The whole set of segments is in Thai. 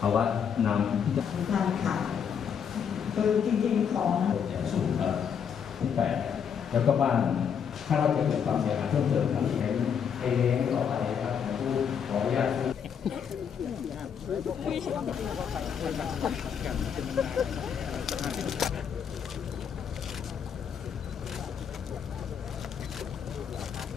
ภาวะน้ำที่จะทุกท่านค่ะคือจริงๆของอย่างสูงครับที่แปดแล้วก็บ้านถ้าเราจะเกิดความเสียหายเพิ่มเติมทั้งอีกในเอเล้งต่อไปนะครับผมผู้ขออนุญาต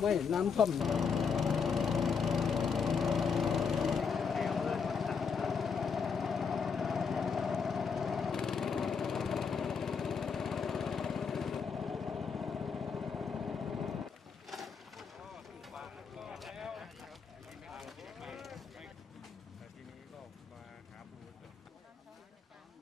ไม่น้ำท่อม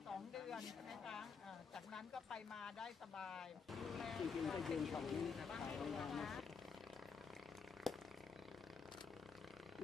สองเดือนใช่ไหมคะอ่าจากนั้นก็ไปมาได้สบาย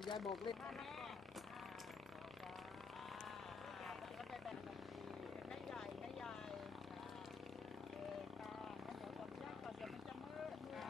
ยายบอกเลยไม่ใหญ่ไม่ใหญ่เออค่ะงั้นเดี๋ยวขออนุญาตก่อนเดี๋ยวมันจะมืดค่ะ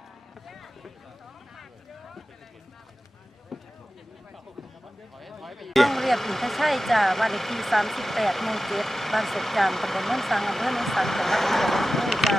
โรงเรียนอินทชัยจ้าบ้านเลขที่38หมู่7 บ้านสุขจามตำบลโน่นสังอำเภอโน่นสังจังหวัดอุดรธานีจ้า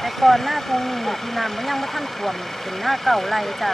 แต่ก่อนหน้าตรงนี้ที่น้ำมันยังไม่ทันท่วมเป็นหน้าเก่าไรจ้า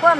ความ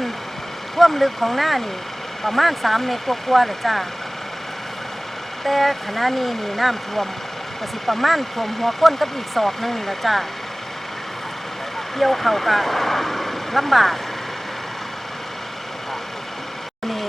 ควมลึกของหน้านี่ ประมาณ3เมตรกว่าๆเลยจ้าแต่ขณะนี้นี่น้ำท่วมก็สิประมาณท่วมหัวก้นกับอีกศอกหนึงนี่แหละจ้าเกี่ยวเข่ากะลำบาก นี่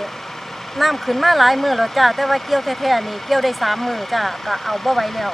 น้ำขึ้นมาหลายมือแล้วจ้า แต่ว่าเกี่ยวแท้ๆนี่เกี่ยวได้สามมือจ้าก็เอาบ่ไหวแล้ว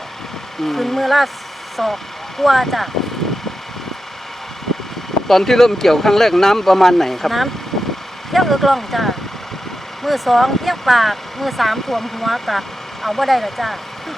ขึ้นมือละศอกกว่าจ้าตอนที่เริ่มเกี่ยวครั้งแรกน้ำประมาณไหนครับ น้ำเที่ยวเอือกล่องจ้ามือสองเที่ยวปากมือสามท่วมหัวก็เอาบ่ได้ละจ้า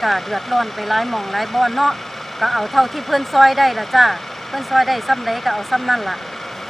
ก็เดือดร้อนไปหลายหม่องหลายบ่อนเนาะก็เอาเท่าที่เพิ่นซอยได้ละจ้าเพิ่นซอยได้ซ้ำใดก็เอาซ้ำนั่นล่ะ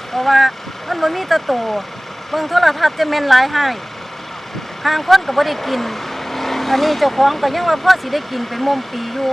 เพราะว่ามันบ่มีแตะโตเบิ่งโทรทัศน์จะแม่นหลายให้ ห่างคนก็บ่ได้กิน อันนี้เจ้าของก็ยังว่าพ่อสิได้กินเป็นมุมปีอยู่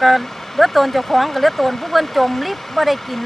ก็เหลือดตนเจ้าของก็เหลือดตนผู้เพิ่นจมลิบบ่ได้กิน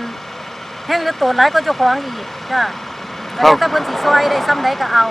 แห้งเหลือดตนหลายก็เจ้าของอีกจ้าก็แล้วแต่เพิ่นสิซอยได้ซ้ำใดก็เอา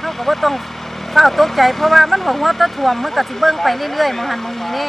เฮาก็บ่ต้องเฝ้าตกใจเพราะว่ามันหัวหัวตะท่วมมันก็สิเบิ่งไปเรื่อยๆมองหันมองนี้แน่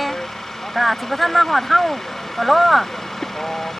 ก็อาจสิบ่ทันมาฮอดเฮาก็รอ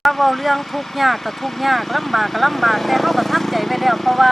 ถ้าเว้าเรื่องทุกข์ยากก็ทุกข์ยากลำบากก็ลำบากแต่เขาก็ทำใจไว้แล้วเพราะว่า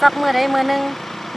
สักมื้อใดมื้อหนึง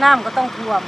น้ำก็ต้องท่วม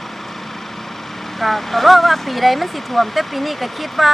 ก็ก็รอว่าปีใดมันสิท่วม แต่ปีนี้ก็คิดว่า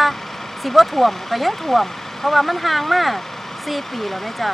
สิบ่ท่วมก็ยังท่วม เพราะว่ามันห่างมา4ปีแล้วแม่จ้ะ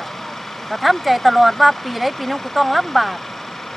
ก็ทำใจตลอดว่าปีใดปีนึงกูต้องลำบาก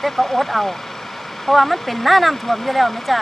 แต่ก็อดเอา เพราะว่ามันเป็นหน้าน้ำท่วมอยู่แล้วแม่จ้ะ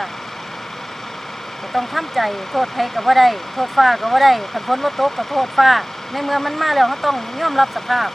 ก็ต้องทำใจโทษใครก็บ่าได้ โทษฟ้าก็บ่าได้คันฝนบ่าตกก็โทษฟ้า ในเมื่อมันมาแล้วเขาต้องยอมรับสภาพ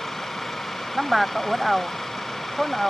ลำบากก็อดเอาทนเอา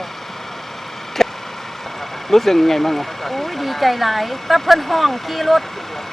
รู้สึกยังไงบ้างอะโอ้ยดีใจหลายแต่เพิ่นห้องขี่รถ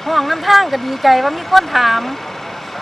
ห้องน้ำทางก็ดีใจว่ามีคนถาม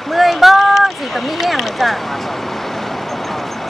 เมื่อยบ้างสิก็มีแห้งเลยจ้ะ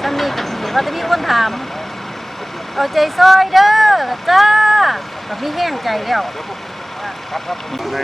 ถ้ามีก็ดีว่าจะมีคนถาม เอาใจซอยเด้อจ้าก็มีแห้งใจแล้วใน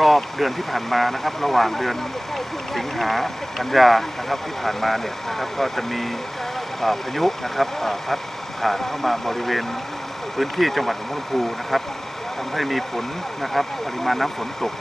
รอบเดือนที่ผ่านมานะครับ ระหว่างเดือนสิงหากันยานะครับที่ผ่านมาเนี่ยนะครับก็จะมีเอ่อพายุนะครับเอ่อพัด ผ่านเข้ามาบริเวณพื้นที่จังหวัดหนองบัวลำพูนะครับทำให้มีฝนนะครับ ปริมาณน้ำฝนตก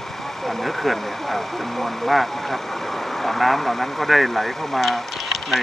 เหนือเขื่อนเนี่ยจำนวนมากนะครับน้ำเหล่านั้นก็ได้ไหลเข้ามาใน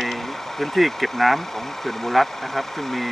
พื้นที่เก็บน้ำของเขื่อนบุรัตนะครับ ซึ่งมี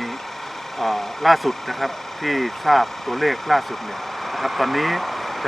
ล่าสุดนะครับที่ทราบตัวเลขล่าสุดเนี่ยนะครับ ตอนนี้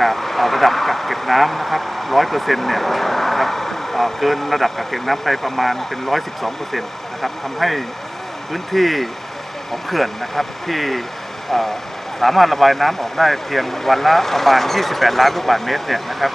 จากระดับกักเก็บน้ำนะครับร้อยเปอร์เซ็นต์เนี่ยนะครับเอ่อเกินระดับกักเก็บน้ำไปประมาณเป็นร้อยสิบสองเปอร์เซ็นต์นะครับทำให้พื้นที่ ของเขื่อนนะครับที่สามารถระบายน้ำออกได้เพียงวันละประมาณ 28 ล้านลูกบาศก์เมตรเนี่ยนะครับ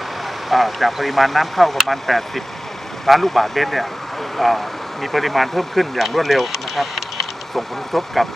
จากปริมาณน้ำเข้าประมาณ 80 ล้านลูกบาศก์เมตรเนี่ยมีปริมาณเพิ่มขึ้นอย่างรวดเร็วนะครับ ส่งผลกระทบกับ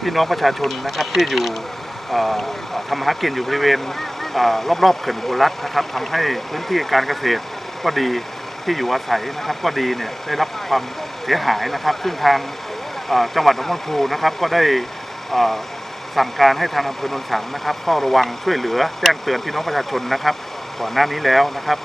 พี่น้องประชาชนนะครับที่อยู่ทำมาหากินอยู่บริเวณอรอบๆเขื่อนอุบลรัฐนะครับทำให้พื้นที่การเกษตรก็ดีที่อยู่อาศัยนะครับก็ดีเนี่ยได้รับความเสียหายนะครับ ซึ่งทาง จังหวัดหนองบัวลำพูนะครับก็ได้สั่งการให้ทางอำเภอโนนสังนะครับเฝ้าระวังช่วยเหลือแจ้งเตือนพี่น้องประชาชนนะครับก่อนหน้านี้แล้วนะครับ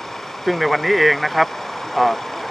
ซึ่งในวันนี้เองนะครับ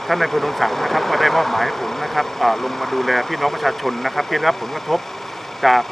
ท่านในายอำเภอโนนสังนะครับก็ได้มอบหมายให้ผมนะครับลงมาดูแลพี่น้องประชาชนนะครับที่ได้รับผลกระทบจาก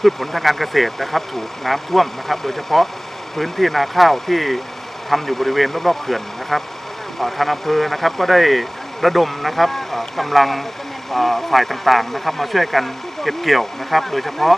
พืชผลทางการเกษตรนะครับ ถูกน้ำท่วมนะครับ โดยเฉพาะพื้นที่นาข้าวที่ทำอยู่บริเวณรอบๆเขื่อนนะครับทางอำเภอนะครับก็ได้ ระดมนะครับกำลังฝ่ายต่างๆนะครับ มาช่วยกันเก็บเกี่ยวนะครับ โดยเฉพาะ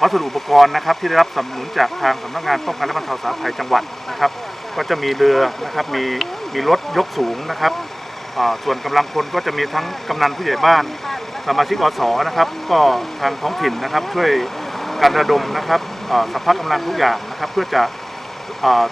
วัสดุอุปกรณ์นะครับที่ได้รับสนับสนุนจากทางสำนักงานป้องกันและบรรเทาสาธารณภัยจังหวัดนะครับ ก็จะมีเรือนะครับมีมีรถยกสูงนะครับส่วนกำลังคนก็จะมีทั้งกำนันผู้ใหญ่บ้าน สมาชิกอสอนะครับ ก็ทางท้องถิ่นนะครับ ช่วยการระดมนะครับอ่าสัพพะกำลังทุกอย่างนะครับ เพื่อจะ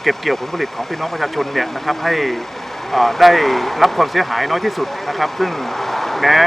เก็บเกี่ยวผลผลิตของพี่น้องประชาชนเนี่ยนะครับให้ ได้รับความเสียหายน้อยที่สุดนะครับ ซึ่งแม้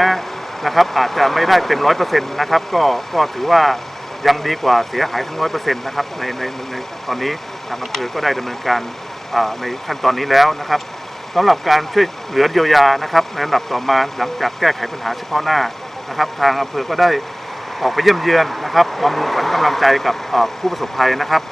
นะครับอาจจะไม่ได้เต็มร้อยเปอร์เซ็นต์นะครับก็ก็ถือว่ายังดีกว่าเสียหายทั้งร้อยเปอร์เซ็นต์นะครับในในในตอนนี้ทางอำเภอก็ได้ดำเนินการในขั้นตอนนี้แล้วนะครับสำหรับการช่วยเหลือเยียวยานะครับในลำดับต่อมาหลังจากแก้ไขปัญหาเฉพาะหน้านะครับ ทางอำเภอก็ได้ออกไปเยี่ยมเยือนนะครับบำรุงขวัญกำลังใจกับผู้ประสบภัยนะครับ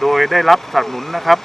โดยได้รับสนับสนุนนะครับ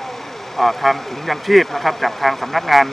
ทางถุงยังชีพนะครับ จากทางสำนักงาน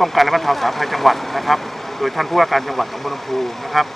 ป้องกันและบรรเทาสาธารณภัยจังหวัดนะครับ โดยท่านผู้ว่าการจังหวัดหนองบัวลำพูนะครับ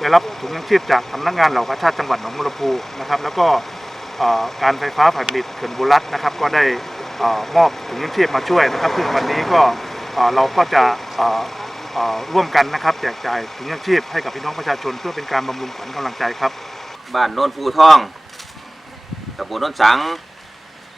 ได้รับถุงยังชีพจากสำนักงานเหล่ากาชาติจังหวัดหนองบัวลำพูนะครับ แล้วก็การไฟฟ้าฝ่ายผลิตเขื่อนบุรัตนะครับ ก็ได้มอบถุงยังชีพมาช่วยนะครับ ซึ่งวันนี้ก็เราก็จะร่วมกันนะครับ แจกจ่ายถุงยังชีพให้กับพี่น้องประชาชน เพื่อเป็นการบำรุงขวัญกำลังใจครับ บ้านโนนภูท่องตำบลโนนสัง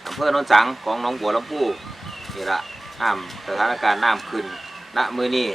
อำเภอโนนสังของหนองบัวลำพูนี่ละน้ำสถานการณ์น้ำขึ้นณมือนี้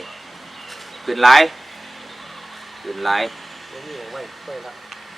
ขึ้นหลายขึ้นหลาย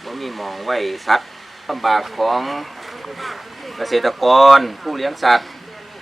ว่ามีหมองไว้สัตว์ลำบากของเกษตรกรผู้เลี้ยงสัตว์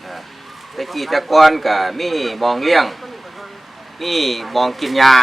อ่าแต่กี้แตะกอนก็มีหมองเลี้ยงมีหมองกินยา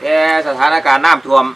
แต่สถานการณ์น้ำท่วม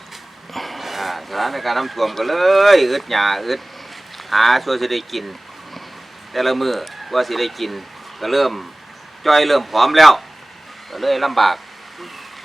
อ่าสถานการณ์น้ำท่วมก็เลยอึดหยาอึด หาช่วยสิได้กิน แต่ละมือว่าสิได้กิน ก็เริ่มจ้อยเริ่มผอมแล้ว ก็เลยลำบาก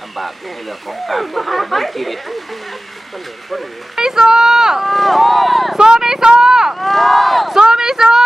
ลำบากในเรื่องของการดำเนินชีวิตไม่สู้สู้ไม่สู้สู้ไม่สู้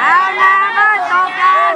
เอาละก็จบกัน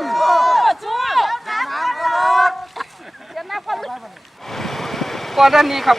สู้ก่อนหน้านี้ครับ